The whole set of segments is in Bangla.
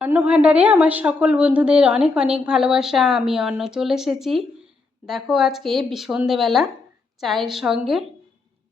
অন্ন ভাণ্ডারে আমার সকল বন্ধুদের অনেক অনেক ভালোবাসা, আমি অন্ন চলে এসেছি। দেখো আজকে সন্ধেবেলা চায়ের সঙ্গে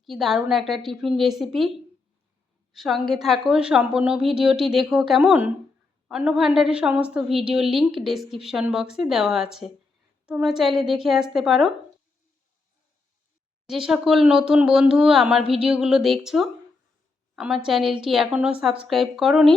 কি দারুণ একটা টিফিন রেসিপি। সঙ্গে থাকো, সম্পূর্ণ ভিডিওটি দেখো কেমন? অন্ন ভাণ্ডারের সমস্ত ভিডিও লিংক ডেসক্রিপশন বক্সে দেওয়া আছে। তোমরা চাইলে দেখে আসতে পারো। যে সকল নতুন বন্ধু আমার ভিডিওগুলো দেখছ, আমার চ্যানেলটি এখনও সাবস্ক্রাইব করনি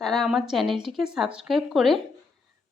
তারা আমার চ্যানেলটিকে সাবস্ক্রাইব করে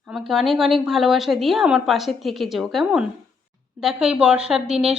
আমাকে অনেক অনেক ভালোবাসা দিয়ে আমার পাশে থেকে যেও, কেমন? দেখো, এই বর্ষার দিনে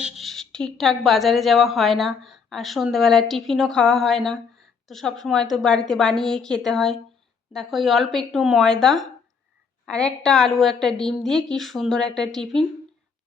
ঠিকঠাক বাজারে যাওয়া হয় না আর সন্ধ্যেবেলা টিফিনও খাওয়া হয় না। তো সব সময় তো বাড়িতে বানিয়েই খেতে হয়। দেখো, এই অল্প একটু ময়দা আর একটা আলু, একটা ডিম দিয়ে কি সুন্দর একটা টিফিন।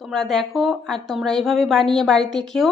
তোমরা দেখো আর তোমরা এভাবে বানিয়ে বাড়িতে খেও,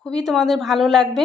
খুবই তোমাদের ভালো লাগবে।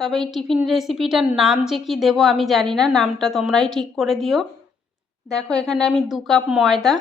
তবে এই টিফিন রেসিপিটার নাম যে কি দেবো আমি জানি না, নামটা তোমরাই ঠিক করে দিও। দেখো, এখানে আমি দু কাপ ময়দা,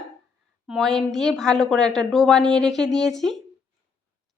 ময়েম দিয়ে ভালো করে একটা ডো বানিয়ে রেখে দিয়েছি।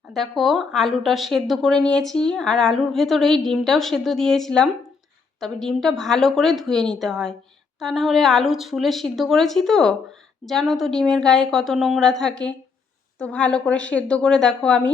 দেখো, আলুটা সেদ্ধ করে নিয়েছি আর আলুর ভেতরেই ডিমটাও সেদ্ধ দিয়েছিলাম। তবে ডিমটা ভালো করে ধুয়ে নিতে হয়। তা না হলে আলু ছুলে সিদ্ধ করেছি তো, জানো তো ডিমের গায়ে কত নোংরা থাকে। তো ভালো করে সেদ্ধ করে দেখো আমি।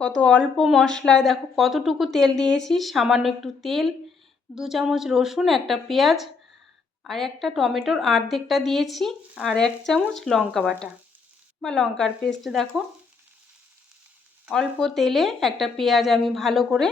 কত অল্প মশলায় দেখো কতটুকু তেল দিয়েছি, সামান্য একটু তেল, দু চামচ রসুন, একটা পেঁয়াজ আর একটা টমেটোর অর্ধেকটা দিয়েছি আর এক চামচ লঙ্কা বাটা বা লঙ্কার পেস্ট দেখো। অল্প তেলে একটা পেঁয়াজ আমি ভালো করে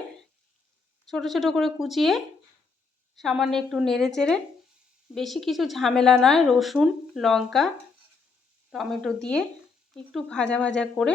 ছোট ছোট করে কুচিয়ে সামান্য একটু নেড়ে চেড়ে বেশি কিছু ঝামেলা নয়, রসুন, লঙ্কা, টমেটো দিয়ে একটু ভাজা ভাজা করে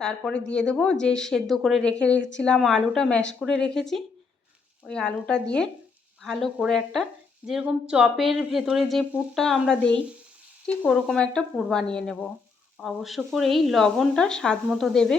তারপরে দিয়ে দেবো যে সেদ্ধ করে রেখে রেখেছিলাম আলুটা ম্যাশ করে রেখেছি। ওই আলুটা দিয়ে ভালো করে একটা যেরকম চপের ভেতরে যে পুরটা আমরা দেই, ঠিক ওরকম একটা পুর বানিয়ে নেব। অবশ্য করেই লবণটা স্বাদ মতো দেবে।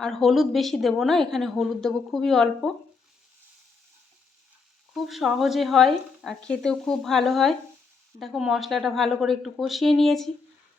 আর হলুদ বেশি দেবো না, এখানে হলুদ দেবো খুবই অল্প। খুব সহজে হয় আর খেতেও খুব ভালো হয়। দেখো মশলাটা ভালো করে একটু কষিয়ে নিয়েছি।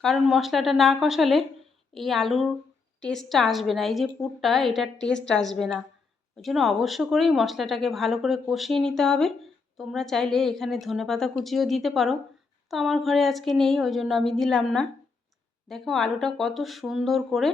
কারণ মশলাটা না কষালে এই আলুর টেস্টটা আসবে না, এই যে পুরটা, এটার টেস্ট আসবে না। ওই জন্য অবশ্য করেই মশলাটাকে ভালো করে কষিয়ে নিতে হবে। তোমরা চাইলে এখানে ধনেপাতা কুচিও দিতে পারো। তো আমার ঘরে আজকে নেই, ওই জন্য আমি দিলাম না। দেখো আলুটা কত সুন্দর করে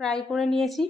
ফ্রাই করে নিয়েছি।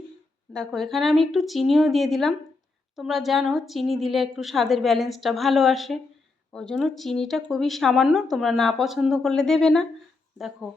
দেখো, এখানে আমি একটু চিনিও দিয়ে দিলাম। তোমরা জানো, চিনি দিলে একটু স্বাদের ব্যালেন্সটা ভালো আসে। ওই জন্য চিনিটা খুবই সামান্য, তোমরা না পছন্দ করলে দেবে না। দেখো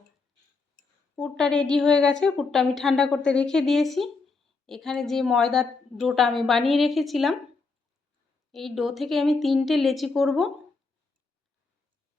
পুরটা রেডি হয়ে গেছে। পুরটা আমি ঠান্ডা করতে রেখে দিয়েছি। এখানে যে ময়দার ডোটা আমি বানিয়ে রেখেছিলাম, এই ডো থেকে আমি তিনটে লেচি করব।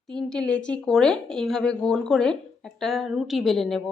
তিনটে লেচি করে এইভাবে গোল করে একটা রুটি বেলে নেব।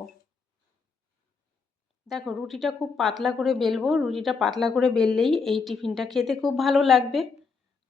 দেখো, রুটিটা খুব পাতলা করে বেলবো। রুটিটা পাতলা করে বেললেই এই টিফিনটা খেতে খুব ভালো লাগবে।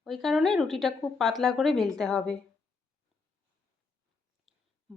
ওই কারণে রুটিটা খুব পাতলা করে বেলতে হবে।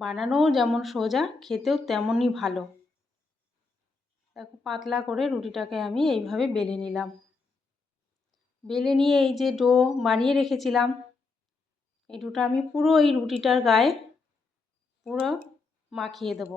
বানানোও যেমন সোজা, খেতেও তেমনই ভালো। দেখো, পাতলা করে রুটিটাকে আমি এইভাবে বেলে নিলাম। বেলে নিয়ে এই যে ডো বানিয়ে রেখেছিলাম, এই ডোটা আমি পুরো এই রুটিটার গায়ে পুরো মাখিয়ে দেব।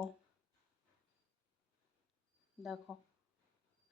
দেখো,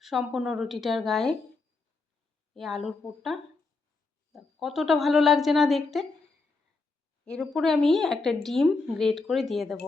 সম্পূর্ণ রুটিটার গায়ে এই আলুর পুরটা, কতটা ভালো লাগছে না দেখতে? এর উপরে আমি একটা ডিম গ্রেট করে দিয়ে দেব।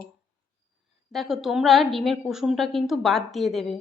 দেখো, তোমরা ডিমের কুসুমটা কিন্তু বাদ দিয়ে দেবে।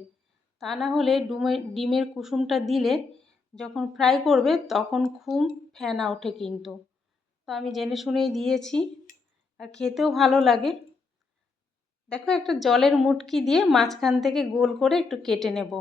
তা না হলে ডুমের ডিমের কুসুমটা দিলে যখন ফ্রাই করবে তখন খুব ফেনা ওঠে কিন্তু। তো আমি জেনে শুনেই দিয়েছি, আর খেতেও ভালো লাগে। দেখো, একটা জলের মুটকি দিয়ে মাঝখান থেকে গোল করে একটু কেটে নেব।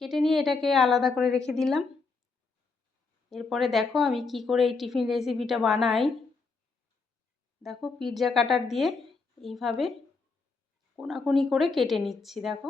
কেটে নিয়ে এটাকে আলাদা করে রেখে দিলাম। এরপরে দেখো আমি কি করে এই টিফিন রেসিপিটা বানাই। দেখো পিৎজা কাটার দিয়ে এইভাবে কোনাকুনি করে কেটে নিচ্ছি, দেখো।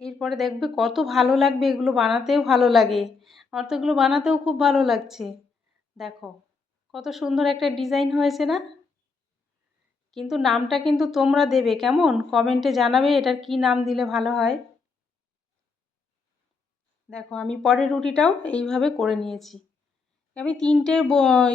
এরপরে দেখবে কত ভালো লাগবে এগুলো বানাতেও ভালো লাগে। আমার তো এগুলো বানাতেও খুব ভালো লাগছে। দেখো কত সুন্দর একটা ডিজাইন হয়েছে না? কিন্তু নামটা কিন্তু তোমরা দেবে, কেমন? কমেন্টে জানাবে এটার কি নাম দিলে ভালো হয়। দেখো, আমি পরের রুটিটাও এইভাবে করে নিয়েছি। আমি তিনটে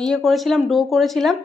ইয়ে করেছিলাম, ডো করেছিলাম,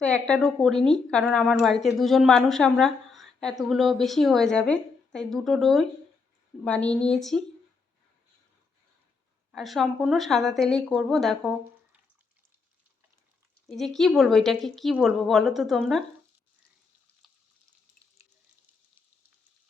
তো একটা ডো করিনি, কারণ আমার বাড়িতে দুজন মানুষ আমরা, এতগুলো বেশি হয়ে যাবে, তাই দুটো ডোই বানিয়ে নিয়েছি। আর সম্পূর্ণ সাদা তেলেই করব, দেখো। এই যে কি বলব, এটাকে কি বলব বলো তো তোমরা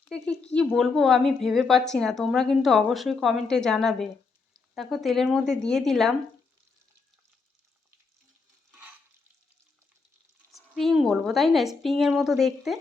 এটাকে কি বলব আমি ভেবে পাচ্ছি না। তোমরা কিন্তু অবশ্যই কমেন্টে জানাবে। দেখো, তেলের মধ্যে দিয়ে দিলাম। স্প্রিং বলব, তাই না? স্প্রিংয়ের মতো দেখতে।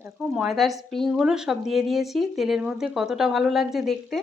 দেখো, ময়দার স্প্রিংগুলো সব দিয়ে দিয়েছি। তেলের মধ্যে কতটা ভালো লাগছে দেখতে।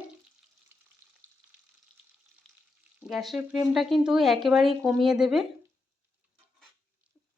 গ্যাসের ফ্লেমটা কিন্তু একেবারেই কমিয়ে দেবে।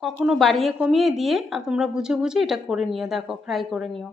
কখনো বাড়িয়ে কমিয়ে দিয়ে আর তোমরা বুঝে বুঝে এটা করে নিও, দেখো ফ্রাই করে নিও।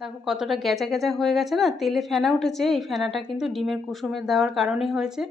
দেখো কতটা গ্যাচা গ্যাচা হয়ে গেছে না? তেলে ফেনা উঠেছে, এই ফেনাটা কিন্তু ডিমের কুসুমের দেওয়ার কারণে হয়েছে।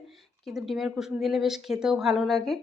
কিন্তু ডিমের কুসুম দিলে বেশ খেতেও ভালো লাগে।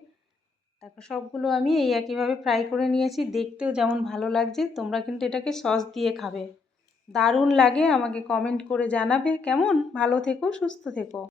দেখো সবগুলো আমি এই একইভাবে ফ্রাই করে নিয়েছি, দেখতেও যেমন ভালো লাগছে, তোমরা কিন্তু এটাকে সস দিয়ে খাবে। দারুণ লাগে, আমাকে কমেন্ট করে জানাবে। কেমন? ভালো থেকো, সুস্থ থেকো।